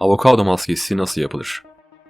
Avokado maskesi nasıl yapılır?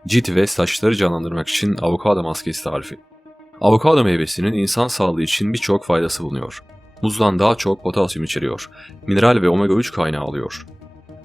Cilt ve saçları canlandırmak için avokado maskesi tarifi. Avokado meyvesinin insan sağlığı için birçok faydası bulunuyor. Muzdan daha çok potasyum içeriyor. Mineral ve omega 3 kaynağı alıyor.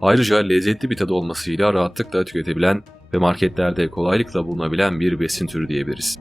Ayrıca lezzetli bir tadı olmasıyla rahatlıkla tüketebilen ve marketlerde kolaylıkla bulunabilen bir besin türü diyebiliriz.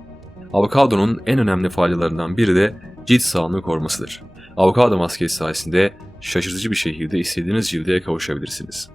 Avokadonun en önemli faydalarından biri de cilt sağlığını korumasıdır. Avokado maskesi sayesinde şaşırtıcı bir şekilde istediğiniz cilde kavuşabilirsiniz.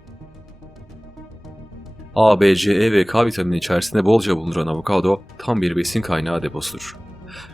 A, B, C, E ve K vitamini içerisinde bolca bulunduran avokado tam bir besin kaynağı deposudur.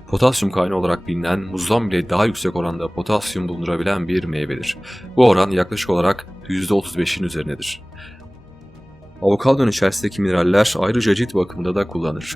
Potasyum kaynağı olarak bilinen muzdan bile daha yüksek oranda potasyum bulundurabilen bir meyvedir. Bu oran yaklaşık olarak %35'in üzerindedir. Avokadonun içerisindeki mineraller ayrıca cilt bakımında da kullanılır.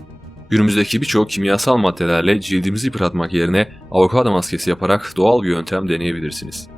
Günümüzdeki birçok kimyasal maddelerle cildimizi yıpratmak yerine avokado maskesi yaparak doğal bir yöntem deneyebilirsiniz.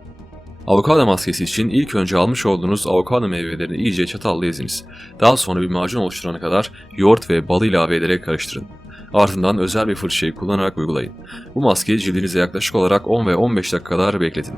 Avokado maskesi için ilk önce almış olduğunuz avokado meyvelerini iyice çatalla eziniz. Daha sonra bir macun oluşturana kadar yoğurt ve balı ilave ederek karıştırın. Ardından özel bir fırçayı kullanarak uygulayın. Bu maskeyi cildinize yaklaşık olarak 10 ve 15 dakika kadar bekletin.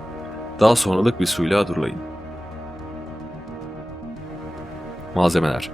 Daha sonra ılık bir suyla durulayın. Malzemeler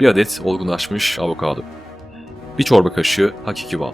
1 adet olgunlaşmış avokado 1 çorba kaşığı hakiki bal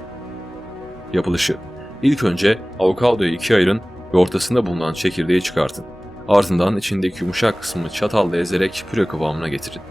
Yapılışı İlk önce avokadoyu ikiye ayırın ve ortasında bulunan çekirdeği çıkartın. Ardından içindeki yumuşak kısmını çatalla ezerek püre kıvamına getirin.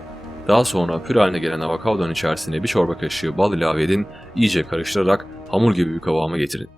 Daha sonra püre haline gelen avokadonun içerisine bir çorba kaşığı bal ilave edin, iyice karıştırarak hamur gibi bir kıvama getirin.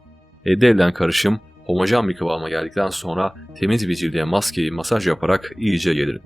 Elde edilen karışım homojen bir kıvama geldikten sonra temiz bir cilde maskeyi masaj yaparak iyice yedirin.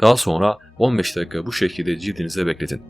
Daha sonra 15 dakika bu şekilde cildinize bekletin.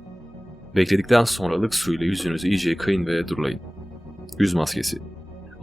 Bekledikten sonra ılık su ile yüzünüzü iyice yıkayın ve durulayın. Yüz maskesi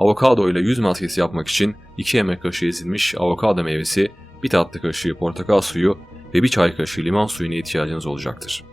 Avokado ile yüz maskesi yapmak için 2 yemek kaşığı ezilmiş avokado meyvesi, 1 tatlı kaşığı portakal suyu ve 1 çay kaşığı limon suyuna ihtiyacınız olacaktır.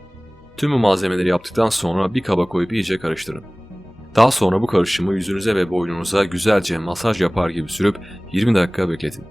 Tüm bu malzemeleri yaptıktan sonra bir kaba koyup iyice karıştırın. Daha sonra bu karışımı yüzünüze ve boynunuza güzelce masaj yapar gibi sürüp 20 dakika bekletin.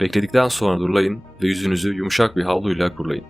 Bekledikten sonra durulayın ve yüzünüzü yumuşak bir havluyla kurulayın.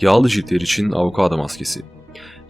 Yağlı ciltler için avokado maskesi.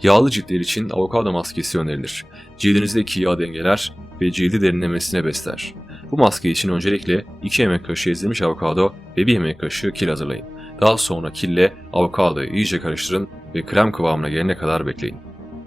Yağlı ciltler için avokado maskesi önerilir. Cildinizdeki yağ dengeler ve cildi derinlemesine besler. Bu maske için öncelikle 2 yemek kaşığı ezilmiş avokado ve 1 yemek kaşığı kil hazırlayın. Daha sonra kille avokadoyu iyice karıştırın ve krem kıvamına gelene kadar bekleyin.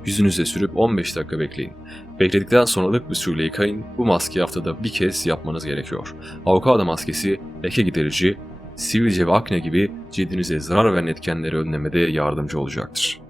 Yüzünüze sürüp 15 dakika bekleyin. Bekledikten sonra ılık bir suyla yıkayın. Bu maskeyi haftada bir kez yapmanız gerekiyor. Avokado maskesi leke giderici, sivilce ve akne gibi cildinize zarar veren etkenleri önlemede yardımcı olacaktır.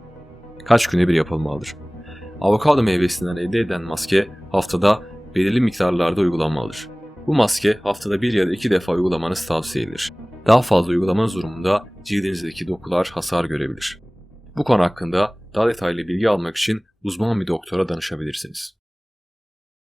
Kaç güne bir yapılmalıdır? Avokado meyvesinden elde edilen maske haftada belirli miktarlarda uygulanmalıdır. Bu maske haftada bir ya da iki defa uygulamanız tavsiye edilir. Daha fazla uygulamanız durumunda cildinizdeki dokular hasar görebilir. Bu konu hakkında daha detaylı bilgi almak için uzman bir doktora danışabilirsiniz.